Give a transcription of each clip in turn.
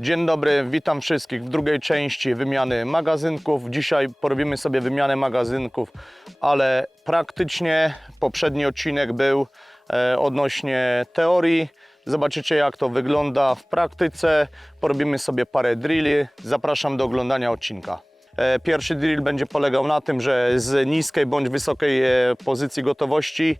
Dzień dobry, witam wszystkich w drugiej części wymiany magazynków. Dzisiaj porobimy sobie wymianę magazynków, ale praktycznie poprzedni odcinek był e, odnośnie teorii. Zobaczycie jak to wygląda w praktyce. Porobimy sobie parę drilli. Zapraszam do oglądania odcinka. E, Pierwszy drill będzie polegał na tym, że z niskiej bądź wysokiej e, pozycji gotowości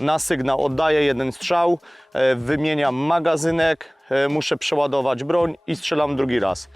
na sygnał oddaję jeden strzał, wymieniam magazynek, muszę przeładować broń i strzelam drugi raz.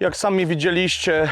Jak sami widzieliście, e,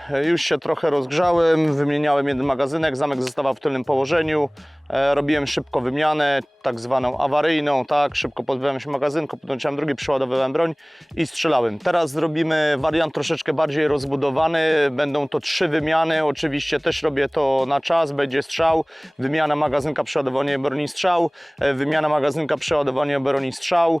już się trochę rozgrzałem, wymieniałem jeden magazynek, zamek zostawał w tylnym położeniu, e, robiłem szybko wymianę, tak zwaną awaryjną, tak, szybko pozbyłem się magazynku, podłączyłem drugi, przeładowywałem broń i strzelałem. Teraz zrobimy wariant troszeczkę bardziej rozbudowany, będą to trzy wymiany, oczywiście też robię to na czas, będzie strzał, wymiana magazynka, przeładowanie broni, strzał, e, wymiana magazynka, przeładowanie broni, strzał,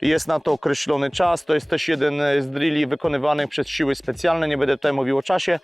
jest na to określony czas, to jest też jeden z drilli wykonywanych przez siły specjalne, nie będę tutaj mówił o czasie,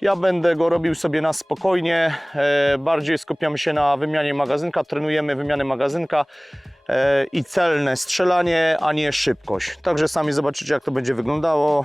ja będę go robił sobie na spokojnie, e, bardziej skupiamy się na wymianie magazynka, trenujemy wymianę magazynka e, i celne strzelanie, a nie szybkość. Także sami zobaczycie jak to będzie wyglądało.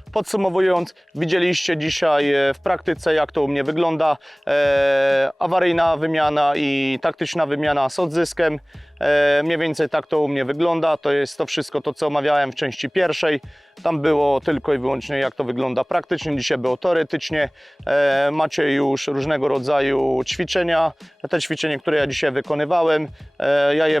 Podsumowując, widzieliście dzisiaj e, w praktyce, jak to u mnie wygląda. E, awaryjna wymiana i taktyczna wymiana z odzyskiem. E, mniej więcej tak to u mnie wygląda. To jest to wszystko to, co omawiałem w części pierwszej. Tam było tylko i wyłącznie, jak to wygląda praktycznie. Dzisiaj było teoretycznie. E, macie już różnego rodzaju ćwiczenia. Te ćwiczenia, które ja dzisiaj wykonywałem, e, ja je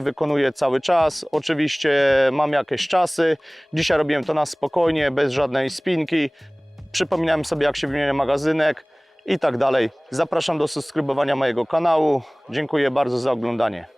wykonuję cały czas. Oczywiście mam jakieś czasy. Dzisiaj robiłem to na spokojnie, bez żadnej spinki. Przypominałem sobie, jak się wymienia magazynek i tak dalej. Zapraszam do subskrybowania mojego kanału. Dziękuję bardzo za oglądanie.